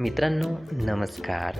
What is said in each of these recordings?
मित्रांनो नमस्कार.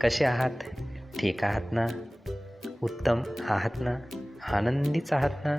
कसे आहात? ठीक आहात ना? उत्तम आहात ना? आनंदीच आहात ना?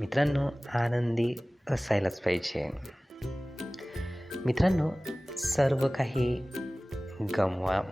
मित्रांनो आनंदी असायलाच पाहिजे. मित्रांनो सर्व काही गमवा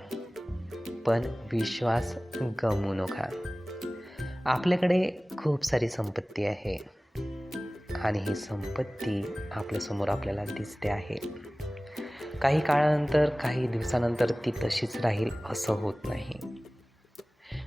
पण विश्वास गमवू नका. आपल्याकडे खूप सारी संपत्ती आहे. आणि ही संपत्ती आपल्यासमोर आपल्याला दिसते आहे. काही काळानंतर काही दिवसानंतर ती तशीच राहील असं होत नाही.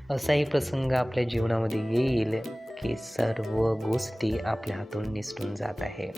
असाही प्रसंग आपल्या जीवनामध्ये येईल की सर्व गोष्टी आपल्या हातून निसटून जात आहे.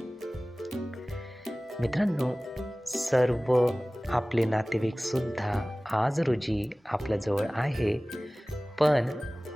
मित्रांनो सर्व आपले नातेवाईकसुद्धा आज रोजी आपल्याजवळ आहे पण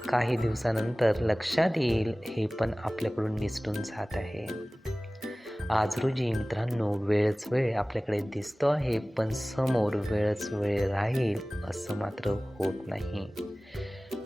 काही दिवसानंतर लक्षात येईल हे पण आपल्याकडून निसटून जात आहे. आज रोजी मित्रांनो वेळच वेळ आपल्याकडे दिसतो आहे पण समोर वेळच वेळ राहील असं मात्र होत नाही.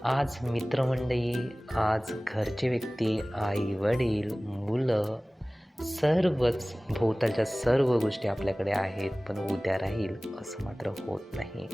आज मित्रमंडळी आज घरचे व्यक्ती आई वडील मुलं सर्वच भोवतालच्या सर्व गोष्टी आपल्याकडे आहेत पण उद्या राहील असं मात्र होत नाही.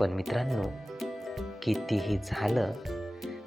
पण मित्रांनो कितीही झालं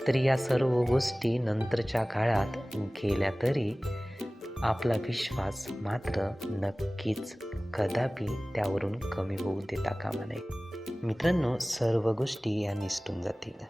तरी या सर्व गोष्टी नंतरच्या काळात गेल्या तरी आपला विश्वास मात्र नक्कीच कदापि त्यावरून कमी होऊ देता कामा नये. मित्रांनो सर्व गोष्टी या निसटून जातील.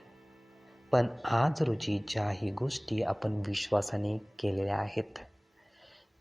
पण आज रोजी ज्याही गोष्टी आपण विश्वासाने केलेल्या आहेत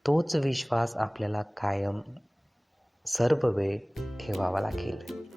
तोच विश्वास आपल्याला कायम सर्व वेळ ठेवावा लागेल.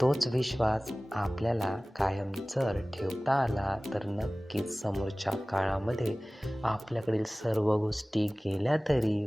तोच विश्वास आपल्याला कायम जर ठेवता आला तर नक्कीच समोरच्या काळामध्ये आपल्याकडील सर्व गोष्टी गेल्या तरी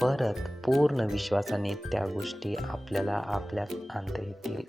परत पूर्ण विश्वासाने त्या गोष्टी आपल्याला आपल्यात आणता येतील.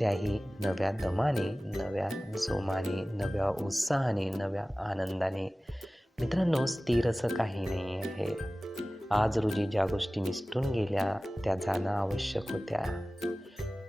त्याही नव्या दमाने नव्या जोमाने नव्या उत्साहाने नव्या आनंदाने. मित्रांनो स्थिर असं काही नाही आहे आज रोजी ज्या गोष्टी निसटून गेल्या त्या जाणं आवश्यक होत्या.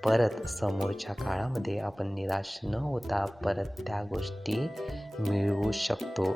परत समोरच्या काळामध्ये आपण निराश न होता परत त्या गोष्टी मिळवू शकतो.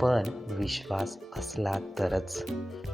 पण विश्वास असला तरच.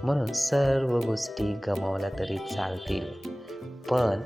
म्हणून सर्व गोष्टी गमावल्या तरी चालतील. पण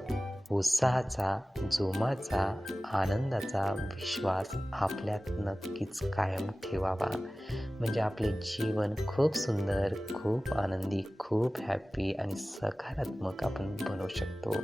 उत्साहाचा जोमाचा आनंदाचा विश्वास आपल्यात नक्कीच कायम ठेवावा. म्हणजे आपले जीवन खूप सुंदर खूप आनंदी खूप हॅपी आणि सकारात्मक आपण बनवू शकतो.